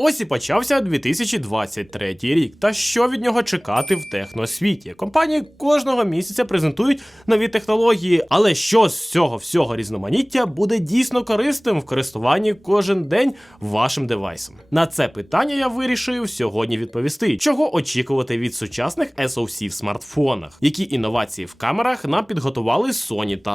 Ось і почався 2023 рік. Та що від нього чекати в техносвіті? Компанії кожного місяця презентують нові технології, але що з цього всього різноманіття буде дійсно корисним в користуванні кожен день вашим девайсом? На це питання я вирішив сьогодні відповісти, чого очікувати від сучасних SoC в смартфонах, які інновації в камерах нам підготували Sony та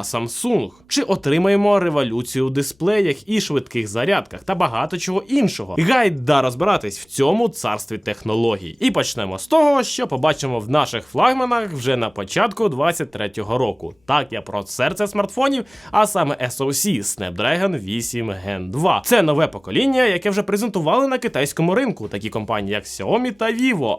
Samsung, чи отримаємо революцію в дисплеях і швидких зарядках та багато чого іншого. Гайда розбиратись в цьому царстві технологій. І почнемо з того, що побачимо в наших флагманах вже на початку 23-го року. Так я про серце смартфонів, а саме SoC Snapdragon 8 Gen 2. Це нове покоління, яке вже презентували на китайському ринку, такі компанії, як Xiaomi та Vivo.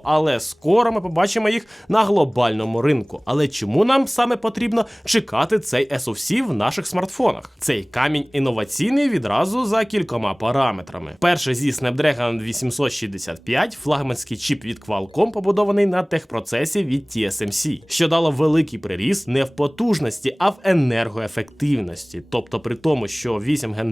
Але скоро ми побачимо їх на глобальному ринку. Але чому нам саме потрібно чекати цей SoC в наших смартфонах? Цей камінь інноваційний відразу за кількома параметрами. Перше зі Snapdragon 865, флагманський чіп від Qualcomm, побудований на техпроцесі від TSMC, що дало великий приріст не в потужності, а в енергоефективності. Тобто, при тому, що 8 Gen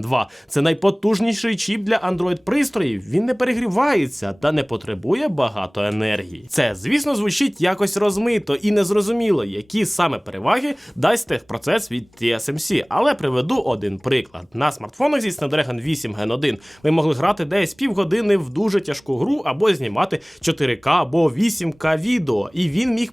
2 це найпотужніший чіп для Android пристроїв, він не перегрівається та не потребує багато енергії. Це, звісно, звучить якось розмито і незрозуміло, які саме переваги дасть техпроцес від TSMC. Але приведу один приклад. На смартфонах зі Snapdragon 8 Gen 1 ви могли грати десь півгодини в дуже тяжку гру або знімати 4К або 8К відео, і він міг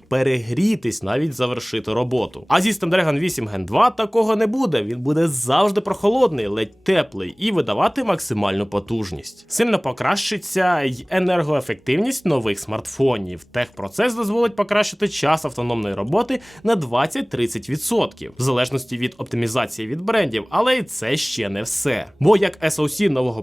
перегрітись, навіть завершити роботу. А зі Snapdragon 8 Gen 2 такого не буде. Він буде завжди прохолодний, ледь теплий і видавати максимальну потужність. Сильно покращиться й енергоефективність нових смартфонів. Техпроцес дозволить покращити час автономної роботи на 20-30%, в залежності від оптимізації від брендів, але й це ще не все. Бо як SoC нового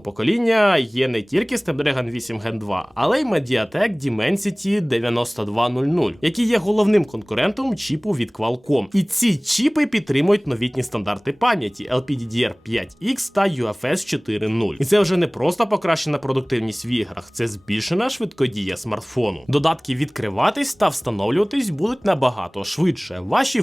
покоління є не тільки Snapdragon 8 Gen 2, але й Mediatek Dimensity 9200, який є головним конкурентом чіпу від Qualcomm. І ці чіпи підтримують новітні стандарти пам'яті LPDDR5X та UFS 4.0. І це вже не просто покращена продуктивність в іграх, це збільшена швидкодія смартфону. Додатки відкриватись та встановлюватись будуть набагато швидше. Ваші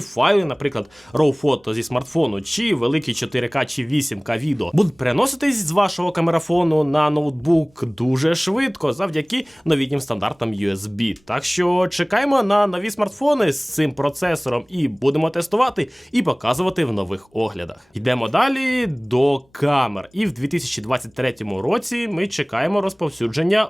файли, наприклад, RAW фото зі смартфону, чи великий 4К чи 8К відео, будуть переноситись з вашого камерафону на ноутбук дуже швидко завдяки новітнім стандартам USB. Так що чекаємо на нові смартфони з цим процесором і будемо тестувати і показувати в нових оглядах. Йдемо далі до камер. І в 2023 році ми чекаємо розповсюдження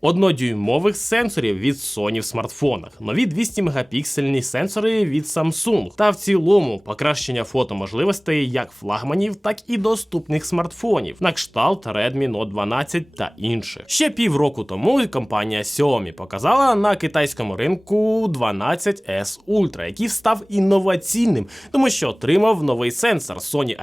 однодюймових сенсорів від Sony в смартфонах, нові 200 мегапіксельні сенсори від Samsung та в цілому покращення фотоможливостей як флагманів, так і доступних смартфонів, на кшталт Redmi Note 12 та інших. Ще півроку тому компанія Xiaomi показала на китайському ринку 12S Ultra, який став інноваційним, тому що отримав новий сенсор Sony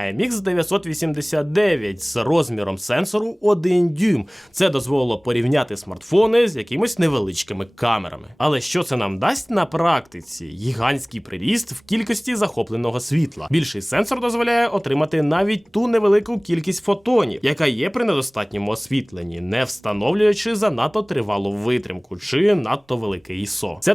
IMX 989 з розміром сенсору 1 дюйм. Це дозволило порівняти смартфони з якимись невеличкими камерами. Але що це нам дасть на практиці? Гігантський приріст в кількості захопленого світла. Більший сенсор дозволяє отримати навіть ту невелику кількість фотонів, яка є при недостатньому освітленні, не встановлюючи занадто тривалу витримку чи надто велике ISO. Це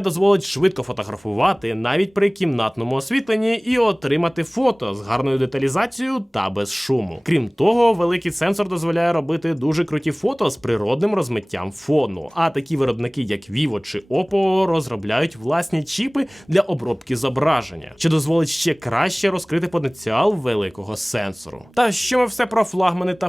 дозволить швидко фотографувати навіть при кімнатному освітленні і отримати фото з гарною деталізацією та без шуму. Крім того, великий сенсор дозволяє робити дуже круті фото з природним розмиттям фону. А такі виробники, як Vivo чи Oppo, розробляють власні чіпи для обробки зображення, що дозволить ще краще розкрити потенціал великого сенсору. Та що ми все про флагмани та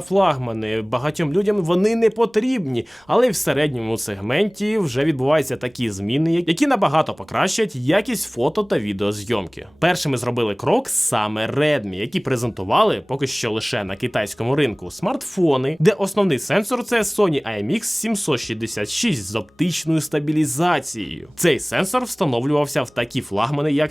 флагмани. Багатьом людям вони не потрібні, але в середньому сегменті вже відбуваються такі зміни, які набагато покращать якість фото та відеозйомки. Першими зробили крок саме Redmi, які презентували поки що лише на китайському ринку смартфони, де основний сенсор це Sony IMX 766 з оптичною стабілізацією. Цей сенсор встановлювався в такі флагмани, як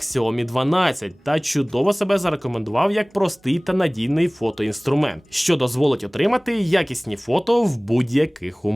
Xiaomi 12, та чудово себе зарекомендував як простий та надійний фотоінструмент, що дозволить отримати якісні фото в будь-яких умовах.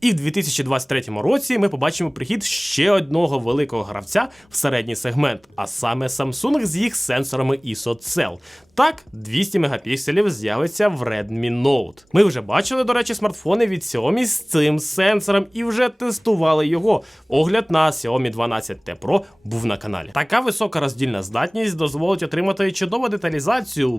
І в 2023 році ми побачимо прихід ще одного великого гравця в середній сегмент, а саме Samsung з їх сенсорами ISO-Cell. Так, 200 мегапікселів з'явиться в Redmi Note. Ми вже бачили, до речі, смартфони від Xiaomi з цим сенсором і вже тестували його. Огляд на Xiaomi 12T Pro був на каналі. Така висока роздільна здатність дозволить отримати чудову деталізацію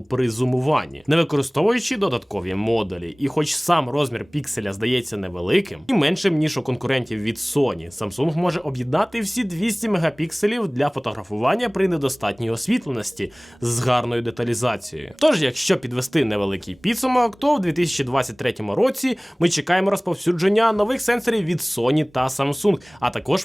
при зумуванні, не використовуючи додаткові модулі. І хоч сам розмір пікселя здається невеликим і меншим ніж у конкурентів від Sony, Samsung може об'єднати всі 200 мегапікселів для фотографування при недостатній освітленості з гарною деталізацією. Тож, якщо підвести невеликий підсумок, то в 2023 році ми чекаємо розповсюдження нових сенсорів від Sony та Samsung, а також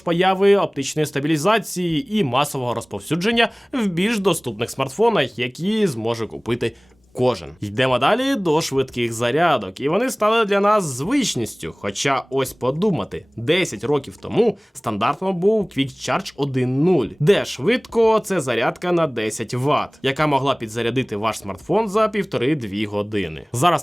появи оптичної стабілізації і масового розповсюдження в більш доступних смартфонах, які зможе купити кожен. Йдемо далі до швидких зарядок, і вони стали для нас звичністю. Хоча ось подумати, 10 років тому стандартно був Quick Charge 1.0, де швидко це зарядка на 10 Вт, яка могла підзарядити ваш смартфон за 1,5-2 години. Зараз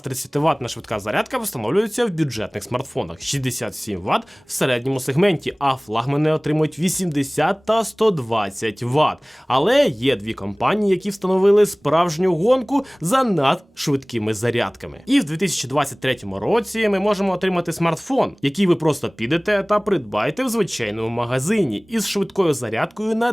30 ваттна швидка зарядка встановлюється в бюджетних смартфонах, 67 Вт в середньому сегменті, а флагмани отримують 80 та 120 Вт. Але є дві компанії, які встановили справжню гонку за надшвидкими зарядками. І в 2023 році ми можемо отримати смартфон, який ви просто підете та придбаєте в звичайному магазині із швидкою зарядкою на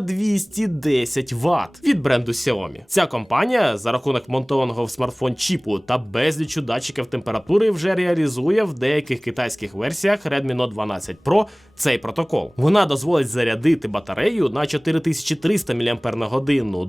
210 Вт від бренду Xiaomi. Ця компанія за рахунок монтованого в смартфон чіпу та безлічу датчиків температури вже реалізує в деяких китайських версіях Redmi Note 12 Pro цей протокол. Вона дозволить зарядити батарею на 4300 мАч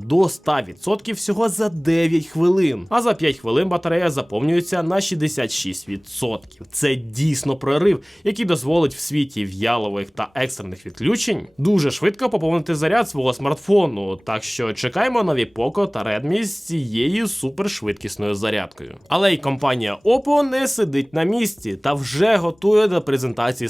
до 100% всього за 9 хвилин. А за 5 хвилин батарея заповнюється на 66%. Це дійсно прорив, який дозволить в світі в'ялових та екстрених відключень дуже швидко поповнити заряд свого смартфону. Так що чекаємо нові Poco та Redmi з цією супершвидкісною зарядкою. Але й компанія Oppo не сидить на місці та вже готує до презентації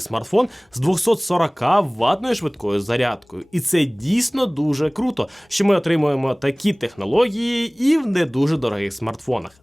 смартфон з 240 ватною швидкою зарядкою. І це дійсно дуже круто, що ми отримуємо такі технології і в не дуже дорогих смартфонах.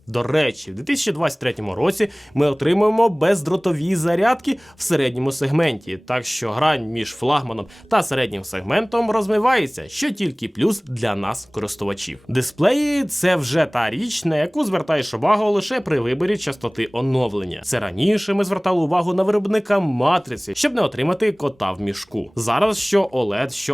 До речі, в 2023 році ми отримуємо бездротові зарядки в середньому сегменті, так що грань між флагманом та середнім сегментом розмивається, що тільки плюс для нас, користувачів. Дисплеї це вже та річ, на яку звертаєш увагу лише при виборі частоти оновлення. Це раніше ми звертали увагу на виробника матриці, щоб не отримати кота в мішку. Зараз що OLED, що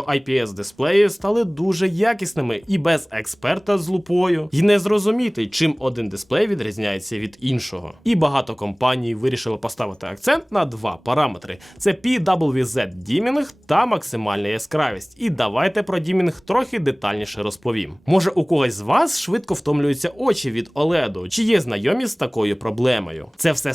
IPS дисплеї стали дуже якісними і без експерта з лупою, і не зрозуміти, чим один дисплей відрізняється від іншого. І багато компаній вирішили поставити акцент на два параметри: це PWZ дімінг та максимальна яскравість. І давайте про дімінг трохи детальніше розповім. Може, у когось з вас швидко втомлюються очі від OLED, чи є знайомі з такою проблемою? Це все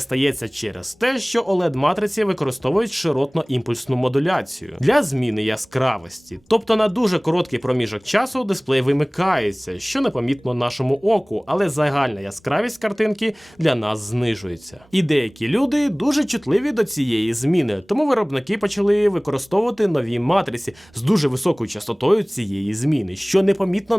стається через те, що oled матриці використовують широтно імпульсну модуляцію для зміни яскравості. Тобто на дуже короткий проміжок часу дисплей вимикається, що непомітно нашому оку, але загальна яскравість картинки для нас знижується. І деякі люди дуже чутливі до цієї зміни, тому виробники почали використовувати нові матриці з дуже високою частотою цієї зміни, що непомітно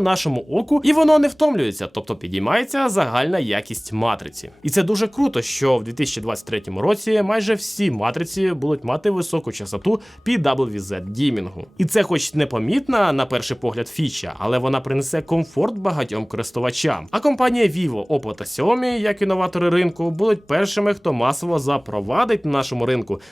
нашому оку, і воно не втомлюється, тобто підіймається загальна якість матриці. І це дуже круто, що в 2023 році майже всі матриці будуть мати високу частоту PWZ дімінгу. І це, хоч непомітна на перший погляд фіча, але вона принесе комфорт багатьом користувачам. А компанія Vivo, Oppo та Xiaomi, як інноватори ринку, будуть першими, хто масово запровадить на нашому ринку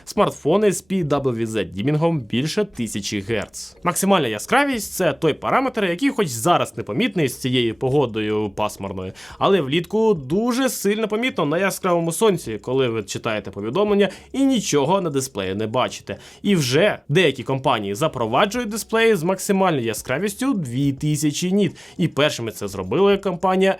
смартфони з PWZ дімінгом більше 1000 Гц. Максимальна яскравість це той параметр, який, хоч зараз непомітний з цією погодою пасмурною, але влітку дуже сильно помітно на яскравому сонці, коли ви читаєте повідомлення і нічого на дисплеї не бачите. І вже деякі компанії запроваджують дисплеї з максимальною яскравістю 2000 ніт. І першими це зробили компанія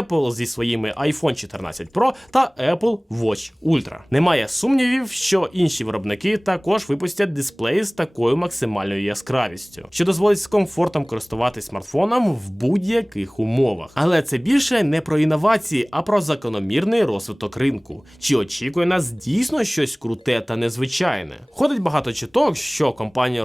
Apple зі своїми iPhone 14 Pro та Apple Watch Ultra. Немає сумнівів, що інші виробники також випустять дисплеї з такою максимальною яскравістю, що дозволить з комфортом користуватись смартфоном в будь-яких умовах. Але це більше не про інновації, а про закономірний розвиток ринку. Чи очікує нас дійсно щось круте та незвичайне? Ходить багато чуток, що компанія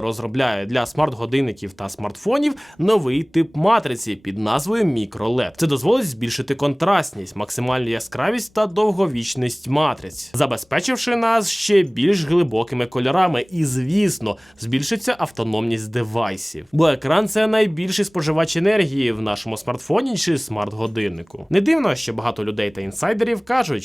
розробляє для смарт-годинників та смартфонів новий тип матриці під назвою MicroLED. Це дозволить збільшити конвертацію контрастність, максимальну яскравість та довговічність матриць, забезпечивши нас ще більш глибокими кольорами, і, звісно, збільшиться автономність девайсів. Бо екран це найбільший споживач енергії в нашому смартфоні чи смарт-годиннику. Не дивно, що багато людей та інсайдерів кажуть,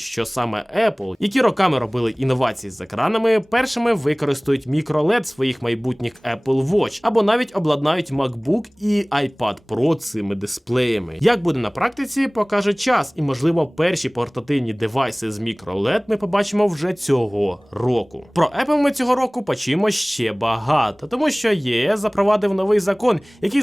що саме Apple, які роками робили інновації з екранами, першими використають мікролед своїх майбутніх Apple Watch або навіть обладнають MacBook і iPad Pro цими дисплеями. Як буде на практиці, покаже час, і можливо перші портативні девайси з мікролед ми побачимо вже цього року. Про Apple ми цього року почуємо ще багато, тому що ЄС запровадив новий закон, який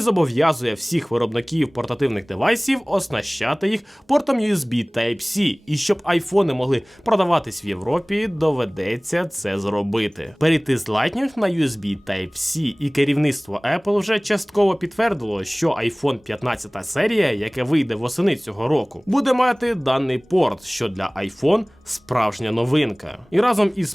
зобов'язує всіх виробників портативних девайсів оснащати їх портом USB Type-C. І щоб айфони могли продаватись в Європі, доведеться це зробити. Перейти з Lightning на USB Type-C, і керівництво Apple вже частково підтвердило, що iPhone 15 серія, яке вийде восени цього року, буде мати даний порт, що для iPhone справжня новинка. І разом із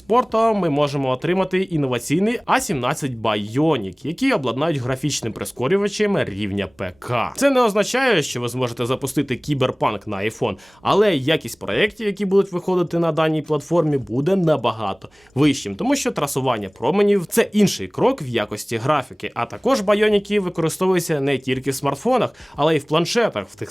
портом ми можемо отримати інноваційний A17 Bionic, який обладнають графічним прискорювачем рівня ПК. Це не означає, що ви зможете запустити кіберпанк на iPhone, але якість проєктів, які будуть виходити на даній платформі, буде набагато вищим, тому що трасування променів це інший крок в якості графіки. А також байоніки використовуються не тільки в смартфонах, але й в планшетах, в тих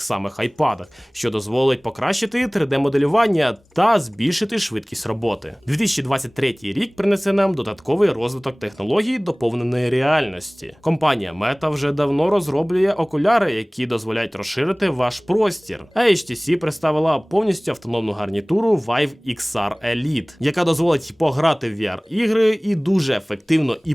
самих айпадах, що дозволить покращити 3D-моделювання та збільшити швидкість роботи. 2023 рік принесе нам додатковий розвиток технологій доповненої реальності. Компанія Meta вже давно розроблює окуляри, які дозволяють розширити ваш простір. А HTC представила повністю автономну гарнітуру Vive XR Elite, яка дозволить пограти в VR-ігри і дуже ефективно і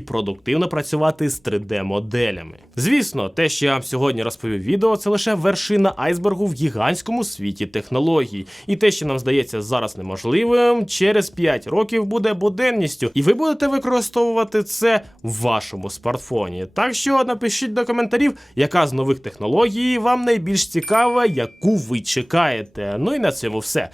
продуктивно працювати з 3D-моделями. Звісно, те, що я вам сьогодні розповів відео, це лише вершина айсбергу в гігантському світі технологій. І те, що нам здається зараз неможливим, через 5 років буде буденністю, і ви будете використовувати це в вашому смартфоні. Так що напишіть до коментарів, яка з нових технологій вам найбільш цікава, яку ви чекаєте. Ну і на цьому все.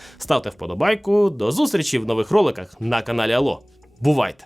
Ставте вподобайку. До зустрічі в нових роликах на каналі Алло. Бувайте!